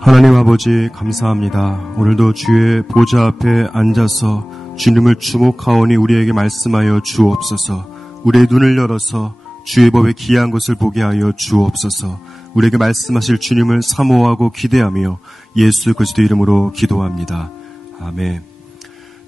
하나님 아버지 감사합니다. 오늘도 주의 보좌 앞에 앉아서 주님을 주목하오니 우리에게 말씀하여 주옵소서. 우리의 눈을 열어서 주의 법에 기이한 것을 보게 하여 주옵소서. 우리에게 말씀하실 주님을 사모하고 기대하며 예수 그리스도 이름으로 기도합니다. 아멘.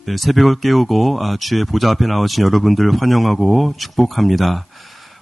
네, 새벽을 깨우고 아, 주의 보좌 앞에 나오신 여러분들 환영하고 축복합니다.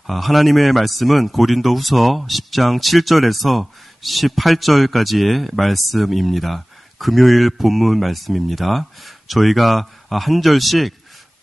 아, 하나님의 말씀은 고린도 후서 10장 7절에서 18절까지의 말씀입니다. 금요일 본문 말씀입니다. 저희가 한 절씩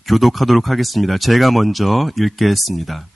교독하도록 하겠습니다. 제가 먼저 읽겠습니다.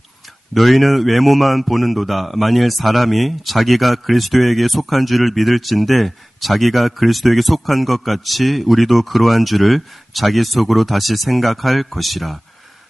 너희는 외모만 보는도다. 만일 사람이 자기가 그리스도에게 속한 줄을 믿을진데 자기가 그리스도에게 속한 것 같이 우리도 그러한 줄을 자기 속으로 다시 생각할 것이라.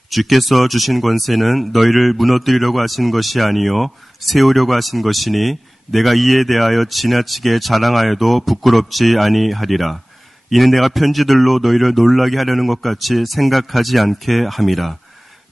주께서 주신 권세는 너희를 무너뜨리려고 하신 것이 아니요 세우려고 하신 것이니 내가 이에 대하여 지나치게 자랑하여도 부끄럽지 아니하리라. 이는 내가 편지들로 너희를 놀라게 하려는 것 같이 생각하지 않게 함이라.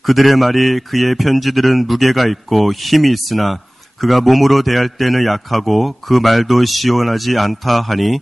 그들의 말이 그의 편지들은 무게가 있고 힘이 있으나 그가 몸으로 대할 때는 약하고 그 말도 시원하지 않다 하니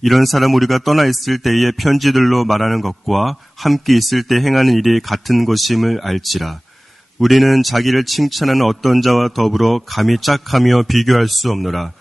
이런 사람 우리가 떠나 있을 때의 편지들로 말하는 것과 함께 있을 때 행하는 일이 같은 것임을 알지라. 우리는 자기를 칭찬하는 어떤 자와 더불어 감히 짝하며 비교할 수 없노라.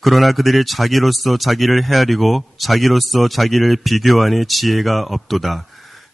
그러나 그들이 자기로서 자기를 헤아리고 자기로서 자기를 비교하니 지혜가 없도다.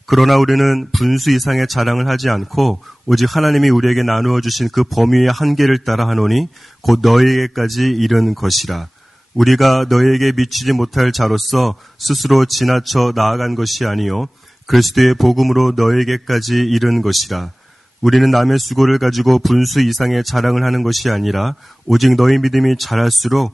그러나 우리는 분수 이상의 자랑을 하지 않고 오직 하나님이 우리에게 나누어 주신 그 범위의 한계를 따라 하노니 곧 너희에게까지 이른 것이라. 우리가 너희에게 미치지 못할 자로서 스스로 지나쳐 나아간 것이 아니요 그리스도의 복음으로 너희에게까지 이른 것이라. 우리는 남의 수고를 가지고 분수 이상의 자랑을 하는 것이 아니라 오직 너희 믿음이 자랄수록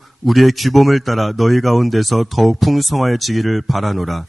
우리의 규범을 따라 너희 가운데서 더욱 풍성하여지기를 바라노라.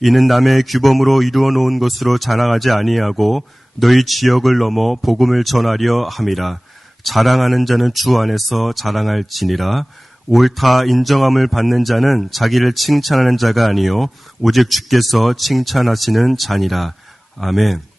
이는 남의 규범으로 이루어 놓은 것으로 자랑하지 아니하고 너희 지역을 넘어 복음을 전하려 함이라. 자랑하는 자는 주 안에서 자랑할지니라. 옳다 인정함을 받는 자는 자기를 칭찬하는 자가 아니요 오직 주께서 칭찬하시는 자니라. 아멘.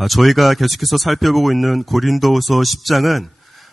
아, 저희가 계속해서 살펴보고 있는 고린도후서 10장은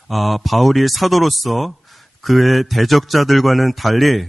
아, 바울이 사도로서 그의 대적자들과는 달리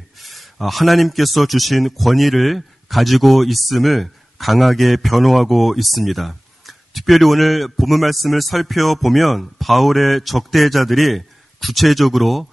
아, 하나님께서 주신 권위를 가지고 있음을 강하게 변호하고 있습니다. 특별히 오늘 본문 말씀을 살펴보면 바울의 적대자들이 구체적으로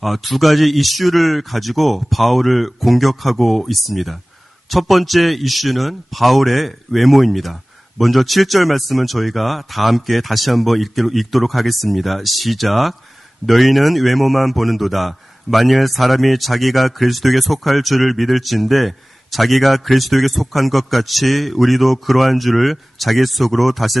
두 가지 이슈를 가지고 바울을 공격하고 있습니다. 첫 번째 이슈는 바울의 외모입니다. 먼저 7절 말씀은 저희가 다 함께 다시 한번 읽도록 하겠습니다. 시작. 너희는 외모만 보는도다. 만일 사람이 자기가 그리스도에게 속할 줄을 믿을진데 자기가 그리스도에게 속한 것 같이 우리도 그러한 줄을 자기 속으로 다시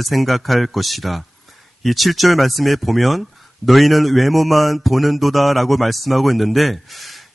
생각할 것이라. 이 7절 말씀에 보면 너희는 외모만 보는도다라고 말씀하고 있는데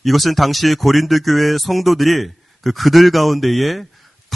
이것은 당시 고린도 교회 성도들이 그 그들 가운데에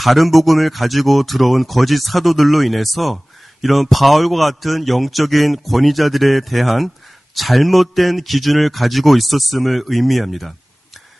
다른 복음을 가지고 들어온 거짓 사도들로 인해서 이런 바울과 같은 영적인 권위자들에 대한 잘못된 기준을 가지고 있었음을 의미합니다.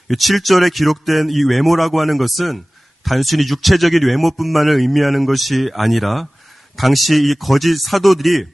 7절에 기록된 이 외모라고 하는 것은 단순히 육체적인 외모뿐만을 의미하는 것이 아니라 당시 이 거짓 사도들이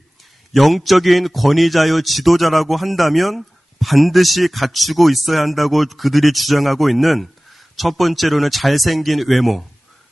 영적인 권위자여 지도자라고 한다면 반드시 갖추고 있어야 한다고 그들이 주장하고 있는 첫 번째로는 잘생긴 외모,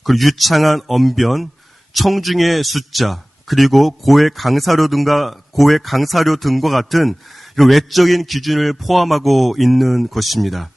그리고 유창한 언변, 청중의 숫자, 그리고 고액 강사료 등과 고액 강사료 등과 같은 외적인 기준을 포함하고 있는 것입니다.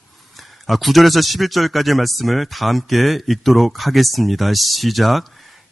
9절에서 아, 11절까지의 말씀을 다 함께 읽도록 하겠습니다. 시작.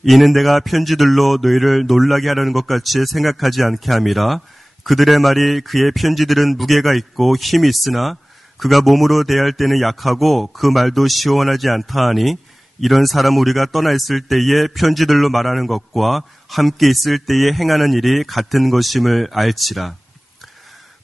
이는 내가 편지들로 너희를 놀라게 하려는 것 같이 생각하지 않게 함이라. 그들의 말이 그의 편지들은 무게가 있고 힘이 있으나 그가 몸으로 대할 때는 약하고 그 말도 시원하지 않다 하니 이런 사람 우리가 떠나 있을 때에 편지들로 말하는 것과 함께 있을 때에 행하는 일이 같은 것임을 알지라.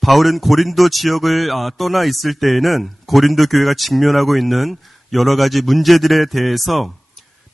바울은 고린도 지역을 아, 떠나 있을 때에는 고린도 교회가 직면하고 있는 여러 가지 문제들에 대해서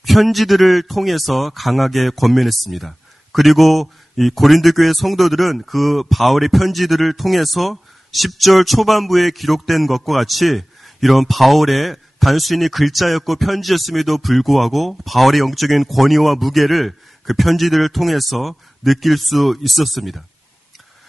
편지들을 통해서 강하게 권면했습니다. 그리고 이 고린도 교회 성도들은 그 바울의 편지들을 통해서 10절 초반부에 기록된 것과 같이 이런 바울의 단순히 글자였고 편지였음에도 불구하고 바울의 영적인 권위와 무게를 그 편지들을 통해서 느낄 수 있었습니다.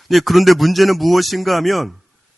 네, 그런데 문제는 무엇인가 하면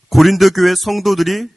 고린도 교회 성도들이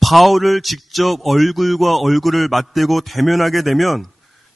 바울을 직접 얼굴과 얼굴을 맞대고 대면하게 되면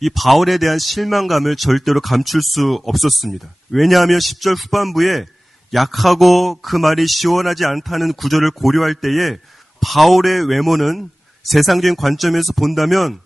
이 바울에 대한 실망감을 절대로 감출 수 없었습니다. 왜냐하면 10절 후반부에 약하고 그 말이 시원하지 않다는 구절을 고려할 때에 바울의 외모는 세상적인 관점에서 본다면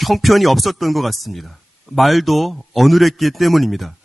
형편이 없었던 것 같습니다. 말도 어눌했기 때문입니다.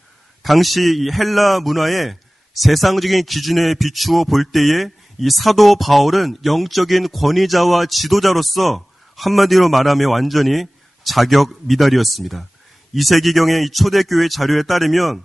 당시 이 헬라 문화의 세상적인 기준에 비추어 볼 때에 이 사도 바울은 영적인 권위자와 지도자로서 한마디로 말하면 완전히 자격 미달이었습니다. 이세기경의 초대교회 자료에 따르면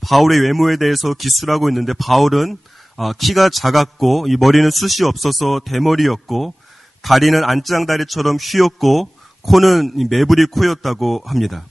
바울의 외모에 대해서 기술하고 있는데 바울은 아, 키가 작았고 이 머리는 숱이 없어서 대머리였고 다리는 안짱다리처럼 휘었고 코는 매부리 코였다고 합니다.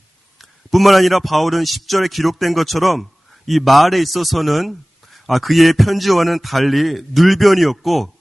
뿐만 아니라 바울은 10절에 기록된 것처럼 이 말에 있어서는 아, 그의 편지와는 달리 늘변이었고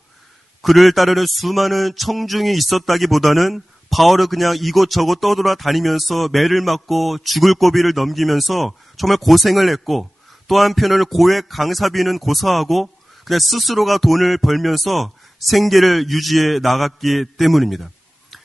그를 따르는 수많은 청중이 있었다기보다는 바울은 그냥 이곳저곳 떠돌아 다니면서 매를 맞고 죽을 고비를 넘기면서 정말 고생을 했고 또 한편으로 고액 강사비는 고사하고 그냥 스스로가 돈을 벌면서 생계를 유지해 나갔기 때문입니다.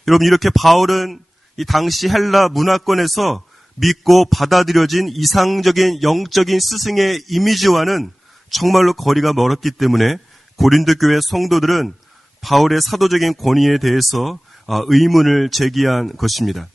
여러분 이렇게 바울은 이 당시 헬라 문화권에서 믿고 받아들여진 이상적인 영적인 스승의 이미지와는 정말로 거리가 멀었기 때문에 고린도 교회 성도들은 바울의 사도적인 권위에 대해서 아, 의문을 제기한 것입니다.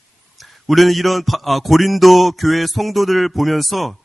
우리는 이런 아, 고린도 교회 성도들을 보면서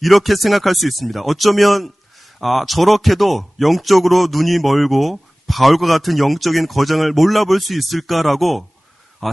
이렇게 생각할 수 있습니다. 어쩌면 아, 저렇게도 영적으로 눈이 멀고 바울과 같은 영적인 거장을 몰라볼 수 있을까라고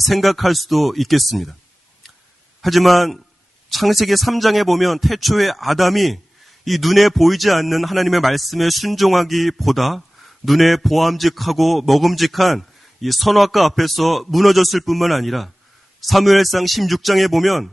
생각할 수도 있겠습니다. 하지만 창세기 3장에 보면 태초에 아담이 이 눈에 보이지 않는 하나님의 말씀에 순종하기보다 눈에 보암직하고 먹음직한 이 선악과 앞에서 무너졌을 뿐만 아니라 사무엘상 16장에 보면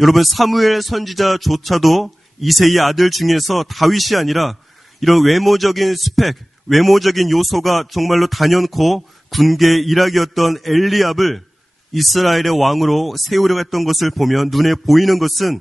여러분 사무엘 선지자조차도 이세의 아들 중에서 다윗이 아니라 이런 외모적인 스펙, 외모적인 요소가 정말로 단연코 군계 일학이었던 엘리압을 이스라엘의 왕으로 세우려고 했던 것을 보면 눈에 보이는 것은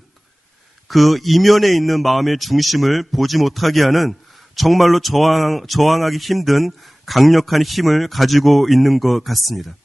그 이면에 있는 마음의 중심을 보지 못하게 하는 정말로 저항, 저항하기 힘든 강력한 힘을 가지고 있는 것 같습니다.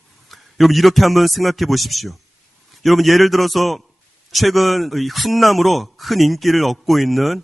여러분 이렇게 한번 생각해 보십시오. 여러분 예를 들어서 최근 훈남으로 큰 인기를 얻고 있는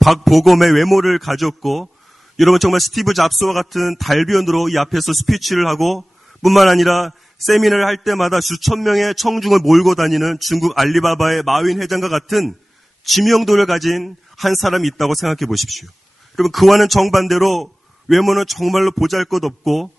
박보검의 외모를 가졌고 여러분 정말 스티브 잡스와 같은 달변으로 이 앞에서 스피치를 하고 뿐만 아니라 세미나를 할 때마다 수천 명의 청중을 몰고 다니는 중국 알리바바의 마윈 회장과 같은 지명도를 가진 한 사람이 있다고 생각해 보십시오. 그러면 그와는 정반대로 외모는 정말로 보잘 것 없고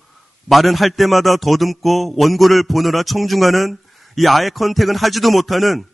말은 할 때마다 더듬고 원고를 보느라 청중하고는 eye contact은 하지도 못하는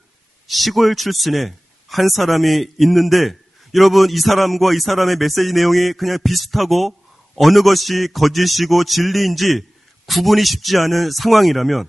시골 출신의 한 사람이 있는데 여러분 이 사람과 이 사람의 메시지 내용이 그냥 비슷하고 어느 것이 거짓이고 진리인지 구분이 쉽지 않은 상황이라면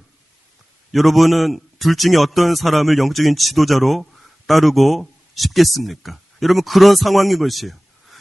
여러분은 둘 중에 어떤 사람을 영적인 지도자로 따르고 싶겠습니까? 여러분 그런 상황인 것이에요.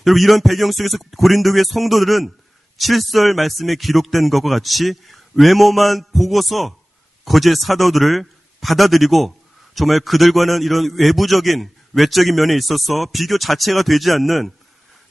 여러분 이런 배경 속에서 고린도교의 성도들은 7절 말씀에 기록된 것과 같이 외모만 보고서 거짓 사도들을 받아들이고 정말 그들과는 이런 외부적인 외적인 면에 있어서 비교 자체가 되지 않는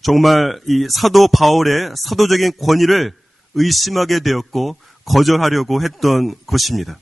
정말 이 사도 바울의 사도적인 권위를 의심하게 되었고 거절하려고 했던 것입니다.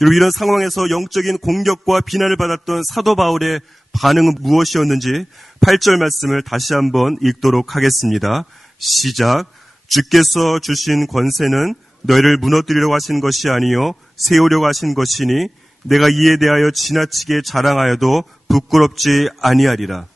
여러분 이런 상황에서 영적인 공격과 비난을 받았던 사도 바울의 반응은 무엇이었는지 8절 말씀을 다시 한번 읽도록 하겠습니다. 시작. 주께서 주신 권세는 너희를 무너뜨리려고 하신 것이 아니요 세우려고 하신 것이니 내가 이에 대하여 지나치게 자랑하여도 부끄럽지 아니하리라.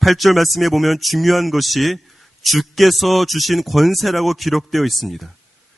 8절 말씀에 보면 중요한 것이 주께서 주신 권세라고 기록되어 있습니다.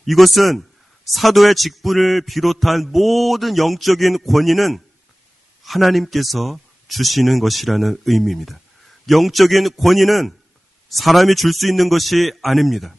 이것은 사도의 직분을 비롯한 모든 영적인 권위는 하나님께서 주시는 것이라는 의미입니다. 영적인 권위는 사람이 줄 수 있는 것이 아닙니다.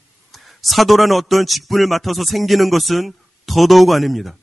사도라는 어떤 직분을 맡아서 생기는 것은 더더욱 아닙니다.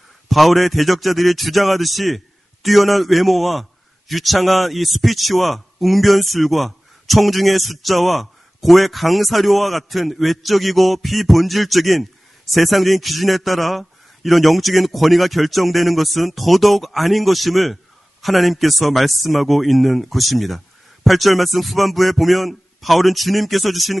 바울의 대적자들이 주장하듯이 뛰어난 외모와 유창한 이 스피치와 웅변술과 청중의 숫자와 고의 강사료와 같은 외적이고 비본질적인 세상적인 기준에 따라 이런 영적인 권위가 결정되는 것은 더더욱 아닌 것임을 하나님께서 말씀하고 있는 것입니다. 8절 말씀 후반부에 보면 바울은 주님께서 주신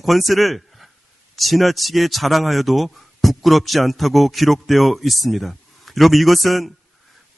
권세를 지나치게 자랑하여도 부끄럽지 않다고 기록되어 있습니다. 여러분 이것은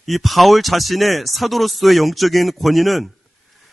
이 바울 자신의 사도로서의 영적인 권위는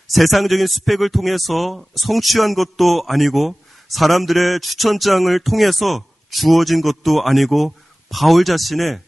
세상적인 스펙을 통해서 성취한 것도 아니고 사람들의 추천장을 통해서 주어진 것도 아니고 바울 자신의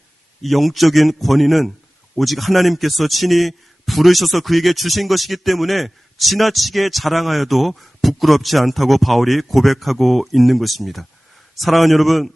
영적인 권위는 오직 하나님께서 친히 부르셔서 그에게 주신 것이기 때문에 지나치게 자랑하여도 부끄럽지 않다고 바울이 고백하고 있는 것입니다. 사랑하는 여러분,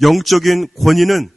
영적인 권위는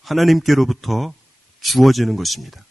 하나님께로부터 주어지는 것입니다.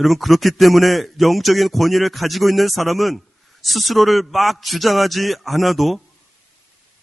여러분, 그렇기 때문에 영적인 권위를 가지고 있는 사람은 스스로를 막 주장하지 않아도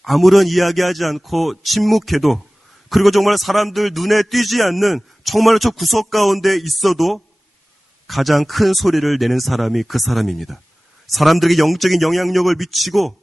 아무런 이야기하지 않고 침묵해도 그리고 정말 사람들 눈에 띄지 않는 정말 저 구석 가운데 있어도 가장 큰 소리를 내는 사람이 그 사람입니다. 사람들에게 영적인 영향력을 미치고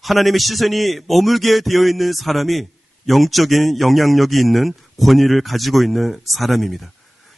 하나님의 시선이 머물게 되어 있는 사람이 영적인 영향력이 있는 권위를 가지고 있는 사람입니다.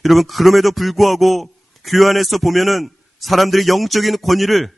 여러분, 그럼에도 불구하고 교회 안에서 보면은 사람들이 영적인 권위를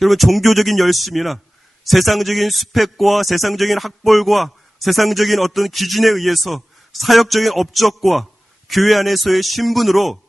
여러분 종교적인 열심이나 세상적인 스펙과 세상적인 학벌과 세상적인 어떤 기준에 의해서 사역적인 업적과 교회 안에서의 신분으로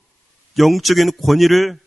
영적인 권위를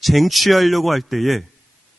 쟁취하려고 할 때에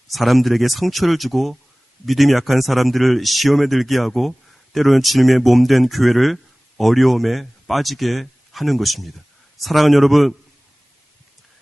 사람들에게 상처를 주고 믿음이 약한 사람들을 시험에 들게 하고 때로는 주님의 몸 된 교회를 어려움에 빠지게 하는 것입니다. 사랑하는 여러분,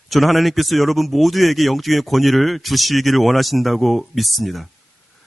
저는 하나님께서 여러분 모두에게 영적인 권위를 주시기를 원하신다고 믿습니다.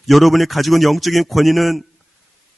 여러분이 가지고 있는 영적인 권위는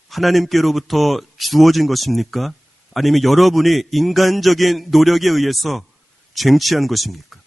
하나님께로부터 주어진 것입니까? 아니면 여러분이 인간적인 노력에 의해서 쟁취한 것입니까?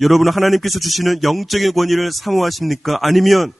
여러분은 하나님께서 주시는 영적인 권위를 사모하십니까? 아니면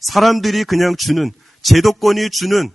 사람들이 그냥 주는 제도권이 주는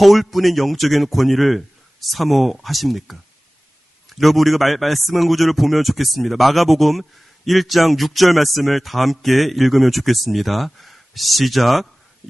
허울뿐인 영적인 권위를 사모하십니까? 여러분 우리가 말, 말씀한 구절을 보면 좋겠습니다. 마가복음 1장 6절 말씀을 다 함께 읽으면 좋겠습니다. 시작.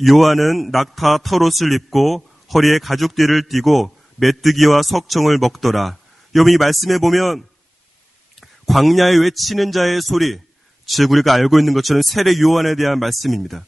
요한은 낙타 털옷을 입고 허리에 가죽띠를 띠고 메뚜기와 석청을 먹더라. 여러분 이 말씀에 보면 광야에 외치는 자의 소리, 즉 우리가 알고 있는 것처럼 세례 요한에 대한 말씀입니다.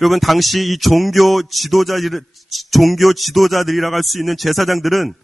여러분 당시 이 종교 지도자 종교 지도자들이라고 할 수 있는 제사장들은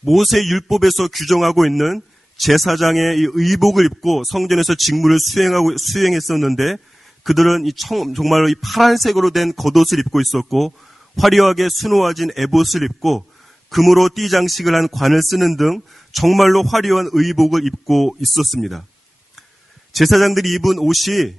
모세 율법에서 규정하고 있는 제사장의 의복을 입고 성전에서 직무를 수행하고 수행했었는데 그들은 이 청, 정말로 이 파란색으로 된 겉옷을 입고 있었고 화려하게 수놓아진 에봇을 입고 금으로 띠 장식을 한 관을 쓰는 등 정말로 화려한 의복을 입고 있었습니다. 제사장들이 입은 옷이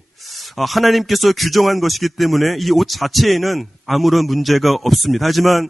아, 하나님께서 규정한 것이기 때문에 이 옷 자체에는 아무런 문제가 없습니다. 하지만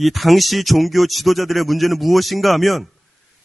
이 당시 종교 지도자들의 문제는 무엇인가 하면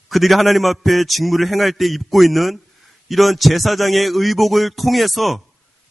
그들이 하나님 앞에 직무를 행할 때 입고 있는 이런 제사장의 의복을 통해서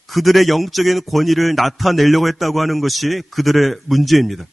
그들의 영적인 권위를 나타내려고 했다고 하는 것이 그들의 문제입니다.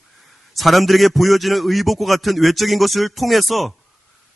사람들에게 보여지는 의복과 같은 외적인 것을 통해서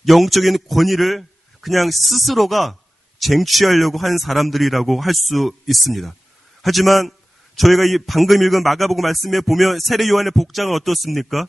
영적인 권위를 그냥 스스로가 쟁취하려고 한 사람들이라고 할 수 있습니다. 하지만 저희가 이 방금 읽은 마가복음 말씀에 보면 세례 요한의 복장은 어떻습니까?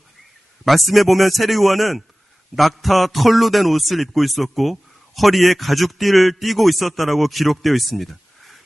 말씀에 보면 세례 요한은 낙타 털로 된 옷을 입고 있었고 허리에 가죽띠를 띠고 있었다라고 기록되어 있습니다.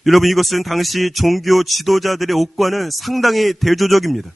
여러분 이것은 당시 종교 지도자들의 옷과는 상당히 대조적입니다.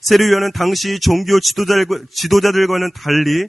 세례요한은 당시 종교 지도자들, 과는 달리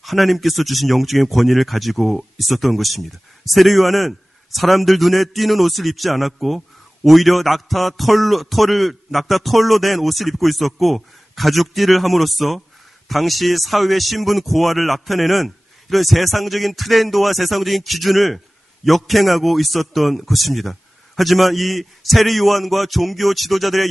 하나님께서 주신 영적인 권위를 가지고 있었던 것입니다. 세례요한은 사람들 눈에 띄는 옷을 입지 않았고 오히려 낙타 털로 털을 낙타 털로 된 옷을 입고 있었고 가죽띠를 함으로써 당시 사회의 신분 고하를 나타내는 이런 세상적인 트렌드와 세상적인 기준을 역행하고 있었던 것입니다. 하지만 이 세례 요한과 종교 지도자들의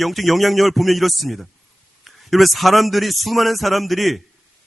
영적 영향력을 보면 이렇습니다. 여러분 사람들이 수많은 사람들이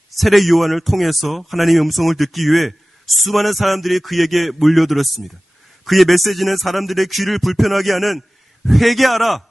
세례 요한을 통해서 하나님의 음성을 듣기 위해 수많은 사람들이 그에게 몰려들었습니다. 그의 메시지는 사람들의 귀를 불편하게 하는 회개하라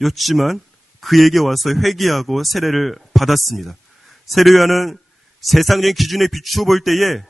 였지만 그에게 와서 회개하고 세례를 받았습니다. 세례 요한은 세상적인 기준에 비추어 볼 때에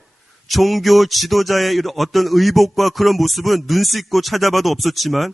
종교 지도자의 어떤 의복과 그런 모습은 눈 씻고 찾아봐도 없었지만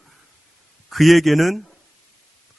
그에게는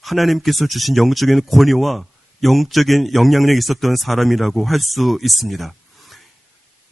하나님께서 주신 영적인 권위와 영적인 영향력이 있었던 사람이라고 할 수 있습니다.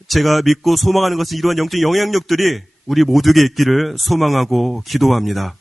제가 믿고 소망하는 것은 이러한 영적인 영향력들이 우리 모두에게 있기를 소망하고 기도합니다.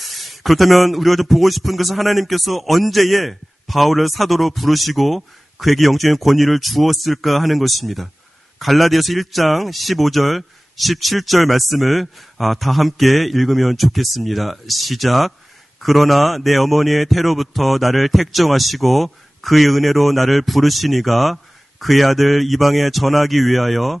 그렇다면 우리가 좀 보고 싶은 것은 하나님께서 언제에 바울을 사도로 부르시고 그에게 영적인 권위를 주었을까 하는 것입니다. 갈라디아서 1장 15절, 17절 말씀을 아, 다 함께 읽으면 좋겠습니다. 시작. 그러나 내 어머니의 태로부터 나를 택정하시고 그의 은혜로 나를 부르시니가 그의 아들 이방에 전하기 위하여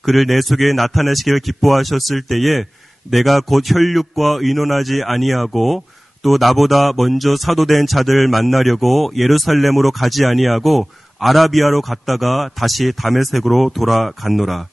그를 내 속에 나타내시기를 기뻐하셨을 때에 내가 곧 혈육과 의논하지 아니하고 또 나보다 먼저 사도된 자들을 만나려고 예루살렘으로 가지 아니하고 아라비아로 갔다가 다시 다메색으로 돌아갔노라.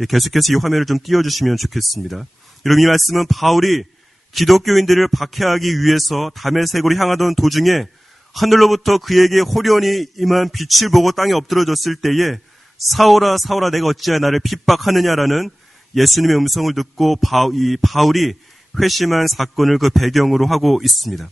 예, 계속해서 이 화면을 좀 띄워주시면 좋겠습니다. 여러분 이 말씀은 바울이 기독교인들을 박해하기 위해서 다메색으로 향하던 도중에 하늘로부터 그에게 호련히 임한 빛을 보고 땅에 엎드러졌을 때에 사오라 사오라 내가 어찌하여 나를 핍박하느냐라는 예수님의 음성을 듣고 이 바울이 회심한 사건을 그 배경으로 하고 있습니다.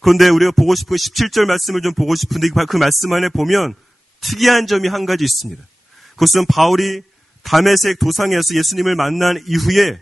그런데 우리가 보고 싶은 17절 말씀을 좀 보고 싶은데 그 말씀 안에 보면 특이한 점이 한 가지 있습니다. 그것은 바울이 담에색 도상에서 예수님을 만난 이후에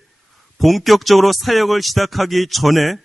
본격적으로 사역을 시작하기 전에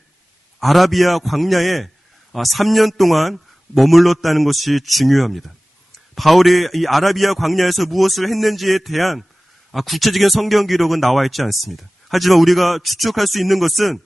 아라비아 광야에 3년 아, 동안 머물렀다는 것이 중요합니다. 바울이 이 아라비아 광야에서 무엇을 했는지에 대한 아, 구체적인 성경 기록은 나와 있지 않습니다. 하지만 우리가 추측할 수 있는 것은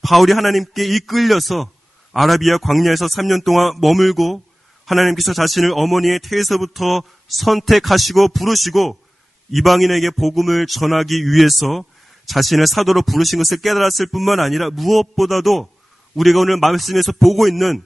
바울이 하나님께 이끌려서 아라비아 광야에서 3년 동안 머물고 하나님께서 자신을 어머니의 태에서부터 선택하시고 부르시고 이방인에게 복음을 전하기 위해서 자신을 사도로 부르신 것을 깨달았을 뿐만 아니라 무엇보다도 우리가 오늘 말씀에서 보고 있는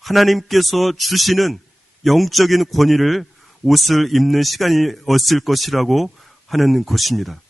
하나님께서 주시는 영적인 권위를 옷을 입는 시간이었을 것이라고 하는 것입니다.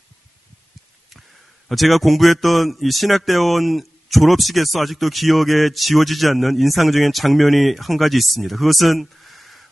제가 공부했던 이 신학대원 졸업식에서 아직도 기억에 지워지지 않는 인상적인 장면이 한 가지 있습니다. 그것은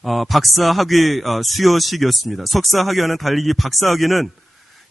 어, 박사 학위 어, 수여식이었습니다. 석사 학위와는 달리 이 박사 학위는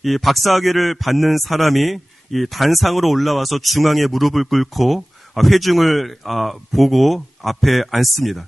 이 박사 학위를 받는 사람이 이 단상으로 올라와서 중앙에 무릎을 꿇고 아, 회중을 아, 보고 앞에 앉습니다.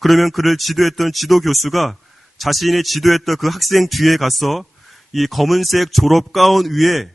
그러면 그를 지도했던 지도 교수가 자신이 지도했던 그 학생 뒤에 가서 이 검은색 졸업 가운 위에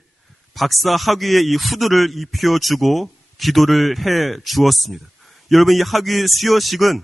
박사 학위의 이 후드를 입혀주고 기도를 해 주었습니다. 여러분 이 학위 수여식은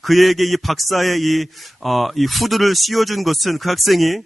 그에게 이 박사의 이, 어, 이 후드를 씌워준 것은 그 학생이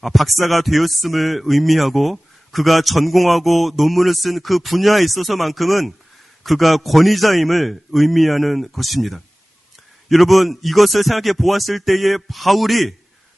아, 박사가 되었음을 의미하고 그가 전공하고 논문을 쓴 그 분야에 있어서만큼은 그가 권위자임을 의미하는 것입니다. 여러분 이것을 생각해 보았을 때에 바울이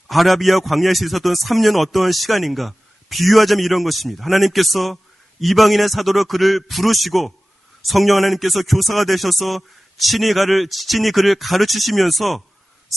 아라비아 광야에서 있었던 3년 어떠한 시간인가 비유하자면 이런 것입니다. 하나님께서 이방인의 사도로 그를 부르시고 성령 하나님께서 교사가 되셔서 친히 그를, 친히 그를 가르치시면서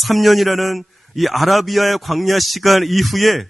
3년이라는 이 아라비아의 광야 시간 이후에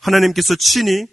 하나님께서 친히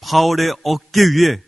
바울의 어깨 위에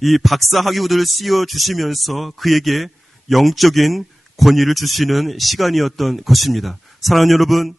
이 박사 학위우들을 씌워 주시면서 그에게 영적인 권위를 주시는 시간이었던 것입니다. 사랑하는 여러분,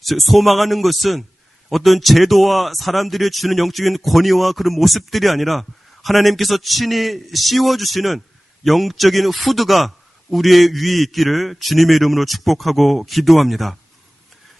소망하는 것은 어떤 제도와 사람들이 주는 영적인 권위와 그런 모습들이 아니라 하나님께서 친히 씌워주시는 영적인 후드가 우리의 위에 있기를 주님의 이름으로 축복하고 기도합니다.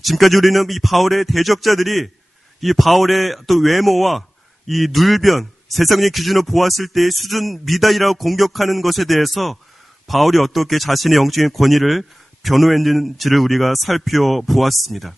지금까지 우리는 이 바울의 대적자들이 이 바울의 또 외모와 이 눌변, 세상의 기준으로 보았을 때의 수준 미달이라고 공격하는 것에 대해서 바울이 어떻게 자신의 영적인 권위를 변호했는지를 우리가 살펴보았습니다.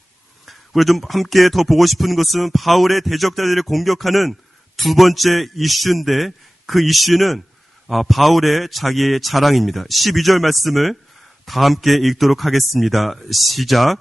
우리 좀 함께 더 보고 싶은 것은 바울의 대적자들을 공격하는 두 번째 이슈인데 그 이슈는 아, 바울의 자기의 자랑입니다. 12절 말씀을 다 함께 읽도록 하겠습니다. 시작.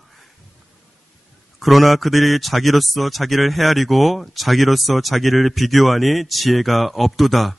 그러나 그들이 자기로서 자기를 헤아리고 자기로서 자기를 비교하니 지혜가 없도다.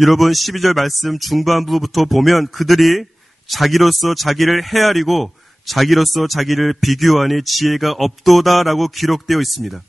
여러분 12절 말씀 중반부부터 보면 그들이 자기로서 자기를 헤아리고 자기로서 자기를 비교하니 지혜가 없도다라고 기록되어 있습니다.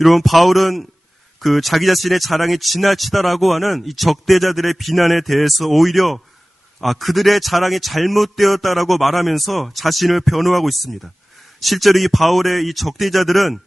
여러분 바울은 그 자기 자신의 자랑이 지나치다라고 하는 이 적대자들의 비난에 대해서 오히려 아, 그들의 자랑이 잘못되었다라고 말하면서 자신을 변호하고 있습니다. 실제로 이 바울의 이 적대자들은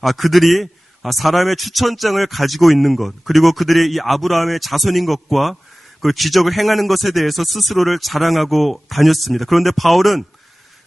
아, 그들이 아, 사람의 추천장을 가지고 있는 것, 그리고 그들이 이 아브라함의 자손인 것과 그 기적을 행하는 것에 대해서 스스로를 자랑하고 다녔습니다. 그런데 바울은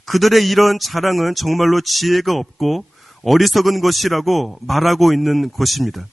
그들의 이런 자랑은 정말로 지혜가 없고 어리석은 것이라고 말하고 있는 것입니다.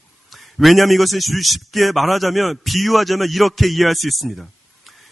왜냐하면 이것은 쉽게 말하자면 비유하자면 이렇게 이해할 수 있습니다.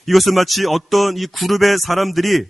이것은 마치 어떤 이 그룹의 사람들이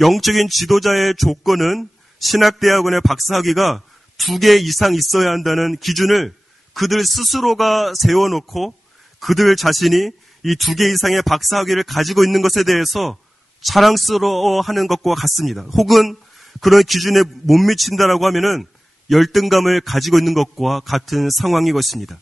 영적인 지도자의 조건은 신학대학원의 박사학위가 두 개 이상 있어야 한다는 기준을 그들 스스로가 세워놓고 그들 자신이 이 두 개 이상의 박사학위를 가지고 있는 것에 대해서 자랑스러워하는 것과 같습니다. 혹은 그런 기준에 못 미친다라고 하면은 열등감을 가지고 있는 것과 같은 상황이 것입니다.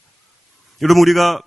여러분 우리가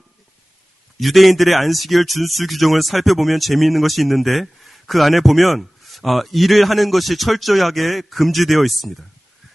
유대인들의 안식일 준수 규정을 살펴보면 재미있는 것이 있는데 그 안에 보면 어, 일을 하는 것이 철저하게 금지되어 있습니다.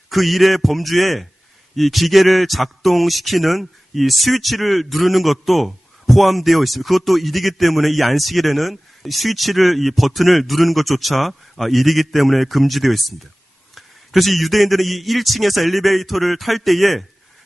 그 일의 범주에 이 기계를 작동시키는 이 스위치를 누르는 것도 포함되어 있습니다. 그것도 일이기 때문에 이 안식일에는 스위치를 이 버튼을 누르는 것조차 아, 일이기 때문에 금지되어 있습니다. 그래서 이 유대인들은 이 1층에서 엘리베이터를 탈 때에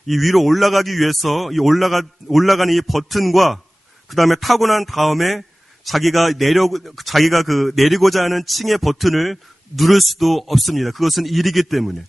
이 위로 올라가기 위해서 이 올라가 올라가는 이 버튼과 그 다음에 타고 난 다음에 자기가 내려 자기가 그 내리고자 하는 층의 버튼을 누를 수도 없습니다. 그것은 일이기 때문에.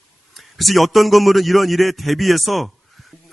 그래서 어떤 건물은 이런 일에 대비해서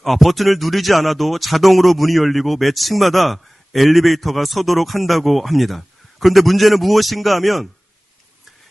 아, 버튼을 누르지 않아도 자동으로 문이 열리고 매 층마다 엘리베이터가 서도록 한다고 합니다. 그런데 문제는 무엇인가 하면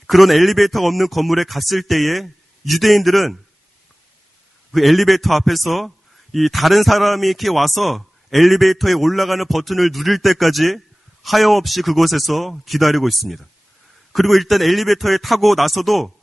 그런 엘리베이터가 없는 건물에 갔을 때에 유대인들은 그 엘리베이터 앞에서 이 다른 사람이 이렇게 와서 엘리베이터에 올라가는 버튼을 누릴 때까지 하염없이 그곳에서 기다리고 있습니다. 그리고 일단 엘리베이터에 타고 나서도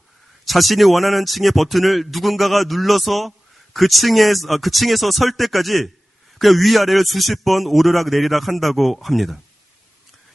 자신이 원하는 층의 버튼을 누군가가 눌러서 그 층에, 아, 그 층에서 설 때까지 그냥 위아래를 수십 번 오르락 내리락 한다고 합니다.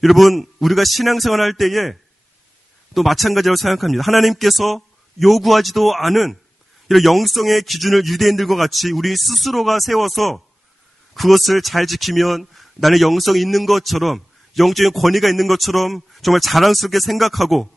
여러분, 우리가 신앙생활 할 때에 또 마찬가지라고 생각합니다. 하나님께서 요구하지도 않은 이런 영성의 기준을 유대인들과 같이 우리 스스로가 세워서 그것을 잘 지키면 나는 영성이 있는 것처럼 영적인 권위가 있는 것처럼 정말 자랑스럽게 생각하고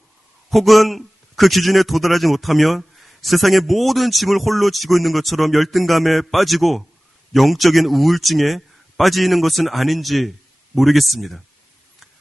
혹은 그 기준에 도달하지 못하면 세상의 모든 짐을 홀로 지고 있는 것처럼 열등감에 빠지고 영적인 우울증에 빠지는 것은 아닌지 모르겠습니다.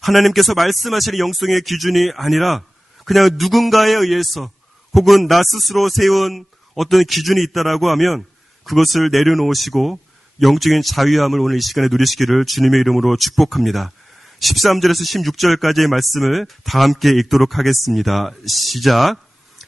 하나님께서 말씀하시는 영성의 기준이 아니라 그냥 누군가에 의해서 혹은 나 스스로 세운 어떤 기준이 있다라고 하면 그것을 내려놓으시고 영적인 자유함을 오늘 이 시간에 누리시기를 주님의 이름으로 축복합니다. 13절에서 16절까지의 말씀을 다 함께 읽도록 하겠습니다. 시작.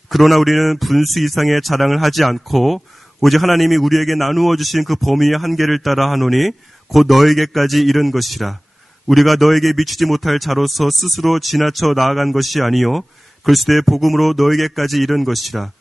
그러나 우리는 분수 이상의 자랑을 하지 않고 오직 하나님이 우리에게 나누어 주신 그 범위의 한계를 따라 하노니 곧 너에게까지 이른 것이라. 우리가 너에게 미치지 못할 자로서 스스로 지나쳐 나아간 것이 아니요 그리스도의 복음으로 너에게까지 이른 것이라.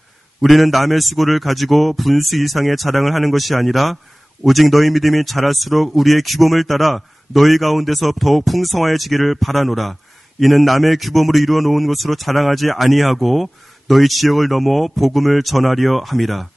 우리는 남의 수고를 가지고 분수 이상의 자랑을 하는 것이 아니라 오직 너희 믿음이 자랄수록 우리의 규범을 따라 너희 가운데서 더욱 풍성하여지기를 바라노라. 이는 남의 규범으로 이루어 놓은 것으로 자랑하지 아니하고 너희 지역을 넘어 복음을 전하려 함이라.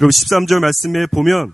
여러분 13절 말씀에 보면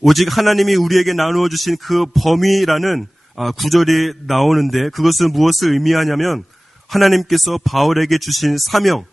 오직 하나님이 우리에게 나누어 주신 그 범위라는 아, 구절이 나오는데 그것은 무엇을 의미하냐면 하나님께서 바울에게 주신 사명,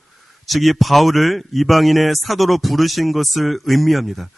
즉 이 바울을 이방인의 사도로 부르신 것을 의미합니다.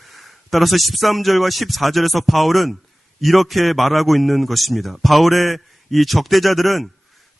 따라서 13절과 14절에서 바울은 이렇게 말하고 있는 것입니다. 바울의 이 적대자들은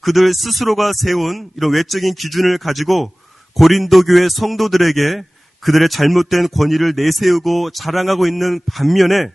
그들 스스로가 세운 이런 외적인 기준을 가지고 고린도 교회 성도들에게 그들의 잘못된 권위를 내세우고 자랑하고 있는 반면에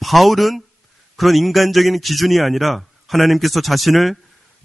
바울은 그런 인간적인 기준이 아니라 하나님께서 자신을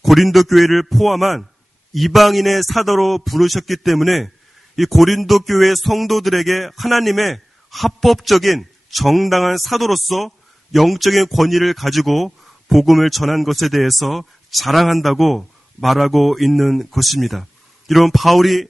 고린도 교회를 포함한 이방인의 사도로 부르셨기 때문에 이 고린도 교회 성도들에게 하나님의 합법적인 정당한 사도로서 영적인 권위를 가지고 복음을 전한 것에 대해서 자랑한다고 말하고 있는 것입니다. 이런 바울이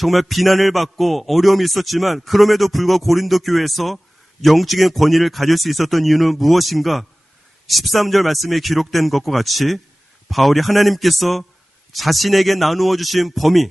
정말 비난을 받고 어려움이 있었지만 그럼에도 불구하고 고린도 교회에서 영적인 권위를 가질 수 있었던 이유는 무엇인가? 13절 말씀에 기록된 것과 같이 바울이 하나님께서 자신에게 나누어 주신 범위,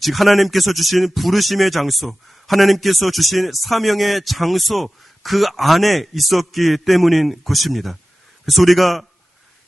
즉 하나님께서 주신 부르심의 장소, 하나님께서 주신 사명의 장소 그 안에 있었기 때문인 것입니다. 그래서 우리가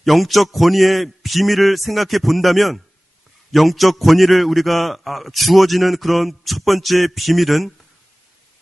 영적 권위의 비밀을 생각해 본다면 영적 권위를 우리가 아, 주어지는 그런 첫 번째 비밀은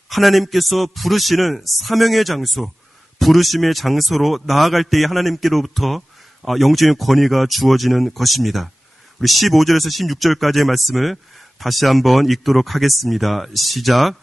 하나님께서 부르시는 사명의 장소, 부르심의 장소로 나아갈 때에 하나님께로부터 아, 영적인 권위가 주어지는 것입니다. 우리 15절에서 16절까지의 말씀을 다시 한번 읽도록 하겠습니다. 시작.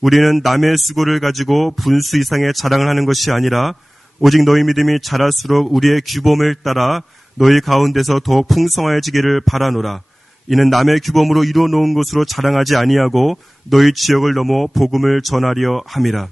우리는 남의 수고를 가지고 분수 이상의 자랑을 하는 것이 아니라 오직 너희 믿음이 자랄수록 우리의 규범을 따라 너희 가운데서 더욱 풍성해지기를 바라노라. 이는 남의 규범으로 이루어 놓은 것으로 자랑하지 아니하고 너희 지역을 넘어 복음을 전하려 함이라.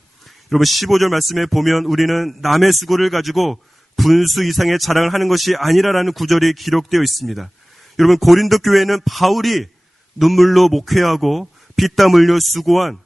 여러분 15절 말씀에 보면 우리는 남의 수고를 가지고 분수 이상의 자랑을 하는 것이 아니라라는 구절이 기록되어 있습니다. 여러분 고린도 교회는 바울이 눈물로 목회하고 피땀 흘려 수고한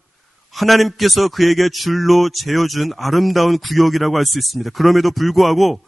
하나님께서 그에게 줄로 재어준 아름다운 구역이라고 할 수 있습니다. 그럼에도 불구하고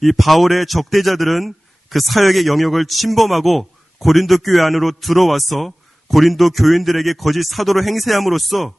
이 바울의 적대자들은 그 사역의 영역을 침범하고 고린도 교회 안으로 들어와서 고린도 교인들에게 거짓 사도로 행세함으로써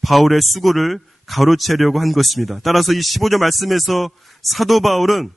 바울의 수고를 가로채려고 한 것입니다. 따라서 이 15절 말씀에서 사도 바울은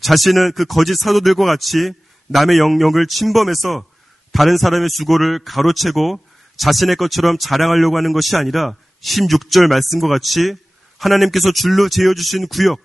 자신은 그 거짓 사도들과 같이 남의 영역을 침범해서 다른 사람의 수고를 가로채고 자신의 것처럼 자랑하려고 하는 것이 아니라 16절 말씀과 같이 하나님께서 줄로 재어주신 구역,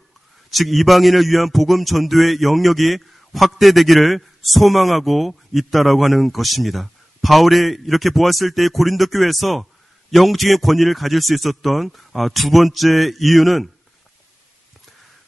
즉 이방인을 위한 복음 전도의 영역이 확대되기를 소망하고 있다라고 하는 것입니다. 바울이 이렇게 보았을 때 고린도 교회에서 영적인 권위를 가질 수 있었던 아, 두 번째 이유는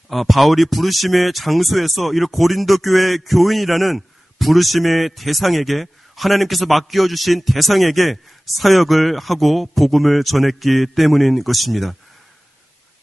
아, 바울이 부르심의 장소에서 이런 고린도 교회 교인이라는 부르심의 대상에게 하나님께서 맡겨 주신 대상에게 사역을 하고 복음을 전했기 때문인 것입니다.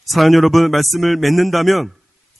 사랑하는 여러분, 말씀을 맺는다면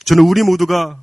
저는 우리 모두가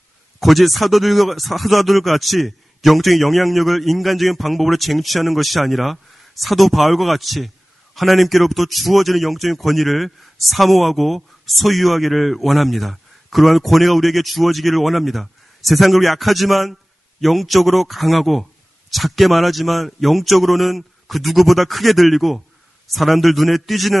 거짓 사도들과, 사도들 같이 영적인 영향력을 인간적인 방법으로 쟁취하는 것이 아니라 사도 바울과 같이 하나님께로부터 주어지는 영적인 권위를 사모하고 소유하기를 원합니다. 그러한 권위가 우리에게 주어지기를 원합니다. 세상적으로 약하지만 영적으로 강하고 작게 말하지만 영적으로는 그 누구보다 크게 들리고 사람들 눈에 띄지는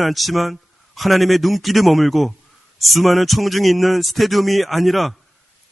않지만 하나님의 눈길이 머물고 수많은 청중이 있는 스테디움이 아니라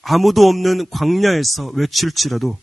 아무도 없는 광야에서 외칠지라도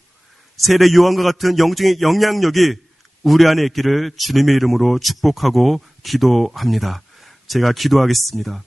세례 요한과 같은 영적인 영향력이 우리 안에 있기를 주님의 이름으로 축복하고 기도합니다. 제가 기도하겠습니다.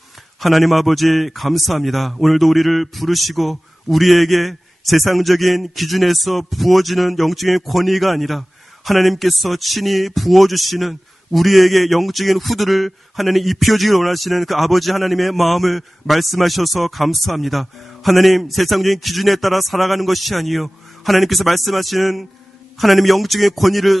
하나님 아버지 감사합니다. 오늘도 우리를 부르시고 우리에게 세상적인 기준에서 부어지는 영적인 권위가 아니라 하나님께서 친히 부어주시는 우리에게 영적인 후드를 하나님 입혀주길 원하시는 그 아버지 하나님의 마음을 말씀하셔서 감사합니다. 하나님 세상적인 기준에 따라 살아가는 것이 아니요 하나님께서 말씀하시는 하나님의 영적인 권위를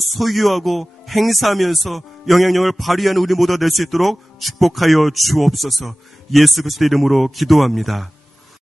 소유하고 행사하면서 영향력을 발휘하는 우리 모두가 될수 있도록 축복하여 주옵소서 예수 그리스도 이름으로 기도합니다.